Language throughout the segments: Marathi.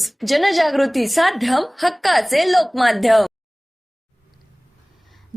न्यूज. जनजागृती साध्यम हक्काचे लोकमाध्यम.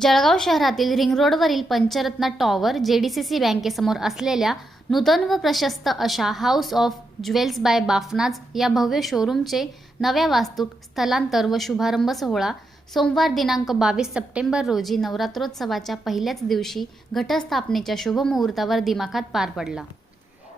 जळगाव शहरातील रिंग रोडवरील पंचरत्न टॉवर जेडीसीसी बँकेसमोर असलेल्या नूतन व प्रशस्त अशा house of jewels by Baafnas या भव्य शोरूमचे नव्या वास्तूत स्थलांतर व शुभारंभ सोहळा सोमवार दिनांक बावीस सप्टेंबर रोजी नवरात्रोत्सवाच्या पहिल्याच दिवशी घटस्थापनेच्या शुभमुहूर्तावर दिमाखात पार पडला.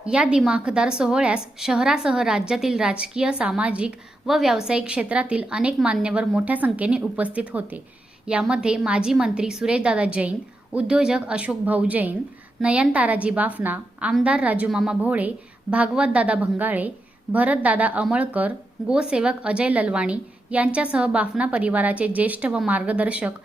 या दिमाखदार सोहळ्यास शहरासह राज्यातील राजकीय सामाजिक व व्यावसायिक क्षेत्रातील अनेक मान्यवर मोठ्या संख्येने उपस्थित होते. यामध्ये माजी मंत्री सुरेशदादा जैन उद्योजक अशोक भाऊ जैन नयनताराजी बाफना आमदार राजूमामा भोळे भागवतदादा भंगाळे भरतदादा अमळकर गोसेवक अजय ललवाणी यांच्यासह बाफना परिवाराचे ज्येष्ठ व मार्गदर्शक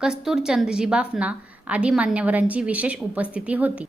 कस्तूरचंदजी बाफना आदी मान्यवरांची विशेष उपस्थिती होती.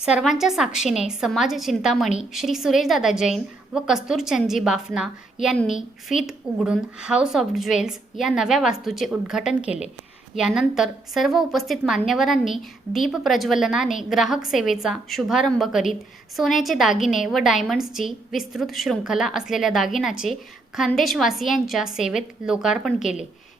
सर्वांच्या साक्षीने समाज चिंतामणी श्री सुरेशदादा जैन व कस्तूरचंदजी बाफना यांनी फीत उघडून हाऊस ऑफ ज्वेल्स या नव्या वास्तूचे उद्घाटन केले. यानंतर सर्व उपस्थित मान्यवरांनी दीप प्रज्वलनाने ग्राहक सेवेचा शुभारंभ करीत सोन्याचे दागिने व डायमंड्सची विस्तृत शृंखला असलेल्या दागिनाचे खानदेशवासियांच्या सेवेत लोकार्पण केले.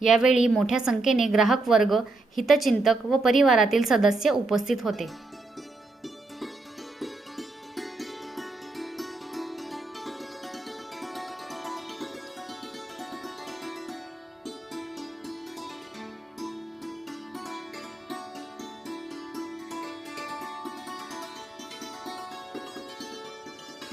यावेळी मोठ्या संख्येने ग्राहक वर्ग हितचिंतक व परिवारातील सदस्य उपस्थित होते.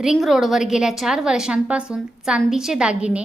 रिंग रोडवर गेल्या चार वर्षांपासून चांदीचे दागिने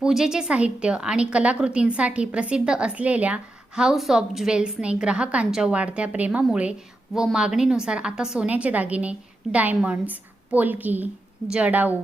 पूजेचे साहित्य आणि कलाकृतींसाठी प्रसिद्ध असलेल्या हाऊस ऑफ ज्वेल्सने ग्राहकांच्या वाढत्या प्रेमामुळे व मागणीनुसार आता सोन्याचे दागिने डायमंड्स पोलकी जडाऊ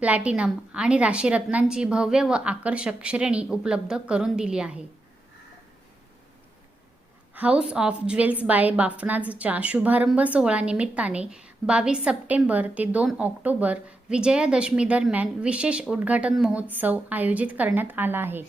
प्लॅटिनम आणि राशीरत्नांची भव्य व आकर्षक श्रेणी उपलब्ध करून दिली आहे. हाऊस ऑफ ज्वेल्स बाय बाफनाजच्या शुभारंभ सोहळा निमित्ताने बावीस सप्टेंबर ते दोन ऑक्टोबर विजयादशमी दरम्यान विशेष उद्घाटन महोत्सव आयोजित करण्यात आला आहे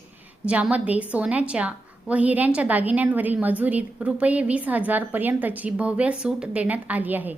ज्यामध्ये सोन्याच्या व हिऱ्यांच्या दागिन्यांवरील मजुरीत रुपये वीस हजारपर्यंतची भव्य सूट देण्यात आली आहे.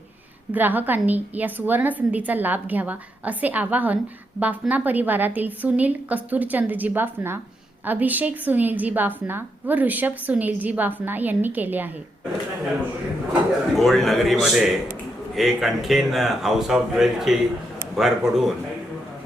ग्राहकांनी या सुवर्ण संधीचा लाभ घ्यावा असे आवाहन बाफना परिवारातील सुनील कस्तूरचंदजी बाफना अभिषेक सुनीलजी बाफना व ऋषभ सुनीलजी बाफना यांनी केले आहे. गोल्ड नगरीमध्ये एक आणखीन हाऊस ऑफ ज्वेलची भर पडून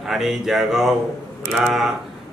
आणि जळगावला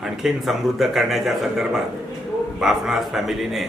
आणखीन समृद्ध करण्याच्या संदर्भात बाफनास फॅमिलीने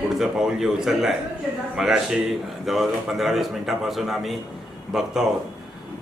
पुढचं पाऊल जे उचललं आहे मगाशी जवळजवळ पंधरा वीस मिनटापासून आम्ही बघतो आहोत.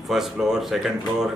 फर्स्ट फ्लोअर सेकंड फ्लोअर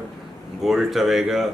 गोल्डचं वेगळं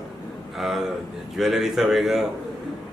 ज्वेलरीचं वेगळं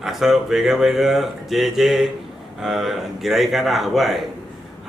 असं वेगळं वेगळं जे जे गिराईकांना हवं आहे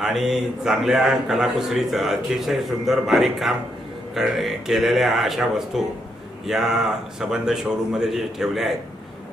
आणि चांगल्या कलाकुसरीचं अतिशय सुंदर बारीक काम कर केलेल्या अशा वस्तू या संबंध शोरूममध्ये जे ठेवल्या आहेत.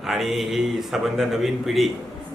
आणि ही संबंध नवीन पिढी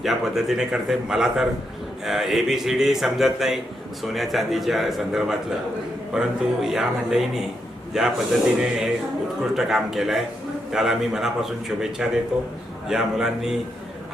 ज्या पद्धतीने करते मला तर ए बी सी डी समजत नाही सोन्या चांदीच्या संदर्भातलं. परंतु या मंडळींनी ज्या पद्धतीने हे उत्कृष्ट काम केलं आहे त्याला मी मनापासून शुभेच्छा देतो. या मुलांनी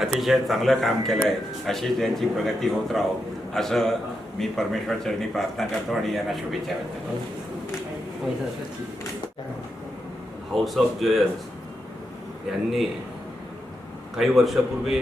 अतिशय चांगलं काम केलं आहे अशी त्यांची प्रगती होत राहो असं मी परमेश्वर चरणी प्रार्थना करतो आणि यांना शुभेच्छा व्यक्त करतो हाऊस ऑफ ज्वेल्स यांनी काही वर्षापूर्वी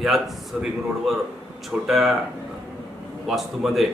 याच रिंग रोडवर छोट्या वास्तूमध्ये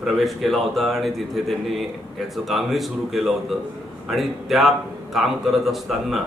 प्रवेश केला होता आणि तिथे त्यांनी याचं कामही सुरू केलं होतं. आणि त्या काम करत असताना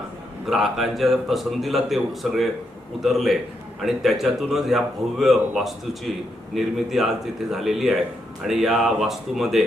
ग्राहकांच्या पसंतीला ते सगळे उतरले. आणि त्याच्यातूनच ह्या भव्य वास्तूची निर्मिती आज तिथे झालेली आहे. आणि या वास्तूमध्ये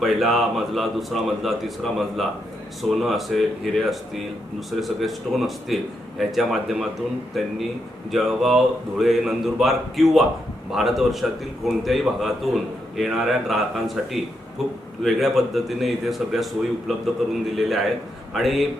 पहिला मजला दुसरा मजला तिसरा मजला सोनं असेल हिरे असतील दुसरे सगळे स्टोन असतील याच्या माध्यमातून त्यांनी जळगाव धुळे नंदुरबार किंवा भारतवर्षातील कोणत्याही भागातून येणाऱ्या ग्राहकांसाठी खूप वेगळ्या पद्धतीने इथे सगळ्या सोयी उपलब्ध करून दिलेल्या आहेत. आणि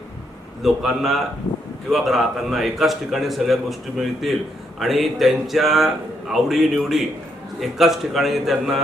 लोकांना किंवा ग्राहकांना एकाच ठिकाणी सगळ्या गोष्टी मिळतील आणि त्यांच्या आवडीनिवडी एकाच ठिकाणी त्यांना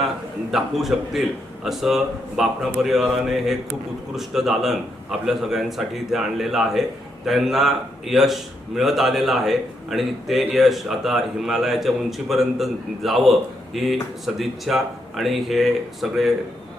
दाखवू शकतील असं बापणा परिवाराने हे खूप उत्कृष्ट दालन आपल्या सगळ्यांसाठी इथे आणलेलं आहे. त्यांना यश मिळत आलेलं आहे आणि ते यश आता हिमालयाच्या उंचीपर्यंत जावं ही सदिच्छा आणि हे सगळे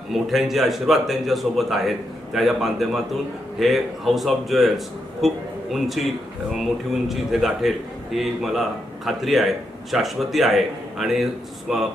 मोठ्यांचे आशीर्वाद त्यांच्यासोबत आहेत. त्याच्या माध्यमातून हे हाऊस ऑफ ज्वेल्स खूप उंची मोठी उंची इथे गाठेल ही मला खात्री आहे शाश्वती आहे. आणि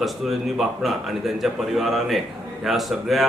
कस्तुरींनी बापणा आणि त्यांच्या परिवाराने ह्या सगळ्या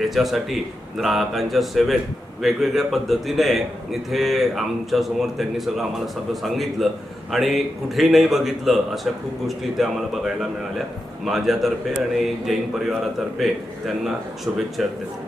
याच्यासाठी ग्राहकांच्या सेवेत वेगवेगळ्या पद्धतीने इथे आमच्यासमोर त्यांनी सगळं आम्हाला सगळं सांगितलं. आणि कुठेही नाही बघितलं अशा खूप गोष्टी इथे आम्हाला बघायला मिळाल्या. माझ्यातर्फे आणि जैन परिवारातर्फे त्यांना शुभेच्छा देतो.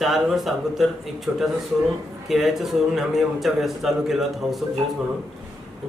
चार वर्ष अगोदर एक छोटासा शोरूम किरायाचं सोडून आम्ही आमच्या व्यवसाय चालू केला होता हाऊस ऑफ ज्वेल्स म्हणून.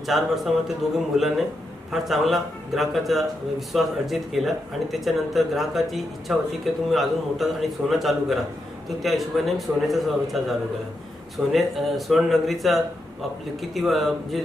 चार वर्षामध्ये दोघे मुलांनी फार चांगला ग्राहकाचा विश्वास अर्जित केला आणि त्याच्यानंतर ग्राहकाची इच्छा होती की तुम्ही अजून मोठा आणि सोनं चालू करा. तो त्या हिशोबाने सोन्याचा व्यवसाय चालू केला. सोने स्वर्णनगरीचा आपले किती जे म्हणजे,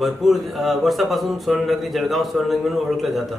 भरपूर वर्षापासून स्वर्णनगरी जळगाव स्वर्णनगरी म्हणून ओळखलं जातं.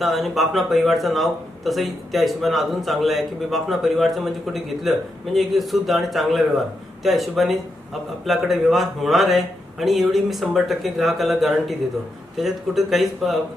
तर आणि बापना परिवारचं नाव तसंही त्या हिशोबाने अजून चांगलं आहे की बापना परिवारचं म्हणजे कुठे घेतलं म्हणजे एक शुद्ध आणि चांगला व्यवहार. त्या हिशोबाने आप आपल्याकडे व्यवहार होणार आहे आणि एवढी मी शंभर टक्के ग्राहकाला गॅरंटी देतो. त्याच्यात कुठे काहीच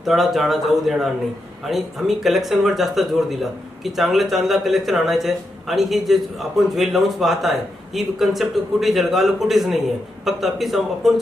तळात जाणं जाऊ देणार नाही. आणि आम्ही कलेक्शनवर जास्त जोर दिला की चांगलं चांगलं कलेक्शन आणायचं आहे आणि ही जे आपण ज्वेल लाऊन्स पाहत आहे ही कन्सेप्ट कुठे जळगावला कुठेच नाही आहे फक्त आपण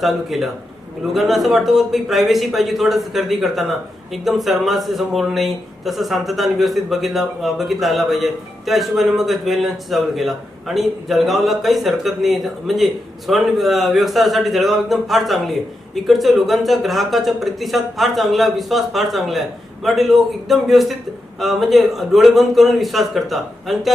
चालू केलं. लोकांना असं वाटतं की प्रायव्हसी पाहिजे थोडंसं खरेदी करताना. एकदम सरमास समोर नाही तसं शांतता आणि व्यवस्थित बघितला बघितला आला पाहिजे. त्या हिशोबाने मग ज्वेलन्स चालू केला. आणि जळगावला काहीच हरकत नाही. म्हणजे स्वर्ण व्यवसायासाठी जळगाव एकदम फार चांगली आहे. इकडच्या लोकांचा ग्राहकाचा प्रतिसाद फार चांगला विश्वास फार चांगला आहे. मराठी लोक एकदम व्यवस्थित म्हणजे डोळे बंद करून विश्वास करतात. आणि त्या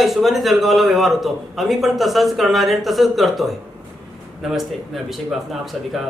हिशोबाने जळगावला व्यवहार होतो. आम्ही पण तसाच करणार आहे आणि तसंच करतोय. नमस्ते, मैं अभिषेक बाफना आप सभी का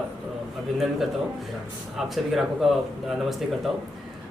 अभिनंदन करता हूँ। आप सभी ग्राहकों का नमस्ते करता हूँ।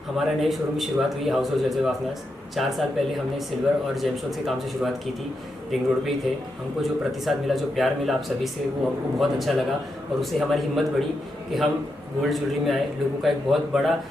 हमारा नए शोरूम की शुरुआत हुई हाउस ऑफ़ जैसे बाफनास चार साल पहले हमने सिल्वर और जेमस्टोन के काम से शुरुआत की थी। रिंग रोड पे ही थे। हमको जो प्रतिसाद मिला, जो प्यार मिला आप सभी से, वो हमको बहुत अच्छा लगा और उससे हमारी हिम्मत बढ़ी कि हम गोल्ड ज्वेलरी में आए। लोगों का एक बहुत बड़ा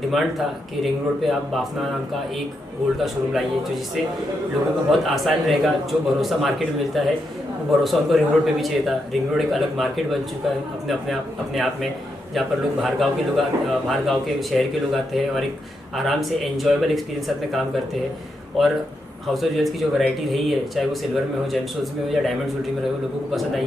डिमांड था कि रिंग रोड पे आप बाफना नाम का एक गोल्ड का शोरूम लाइए, जो जिससे लोगों को बहुत आसान रहेगा, जो भरोसा मार्केट में मिलता है। भरोसा उनको रिंग रोड पे भी चाहिए था। रिंग रोड एक अलग मार्केट बन चुका है अपने अपने आप अपने आप में, जहाँ पर लोग बाहर गाँव के लोग बाहर गाँव के शहर के लोग आते हैं और एक आराम से एन्जॉयबल एक्सपीरियंस में काम करते हैं। और हाउस ऑफ़ ज्वेल्स की जो वैरायटी रही है, चाहे वो सिल्वर में हो जेमस्टोन्स में हो या डायमंड ज्वेलरी में रहे हो, लोगों को पसंद आई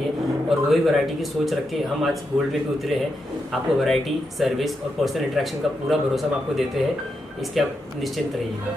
है। और वही वैरायटी की सोच रख के हम आज गोल्ड पे भी उतरे हैं। आपको वैरायटी सर्विस और पर्सनल इंटरेक्शन का पूरा भरोसा हम आपको देते हैं। इसके आप निश्चिंत रहिएगा।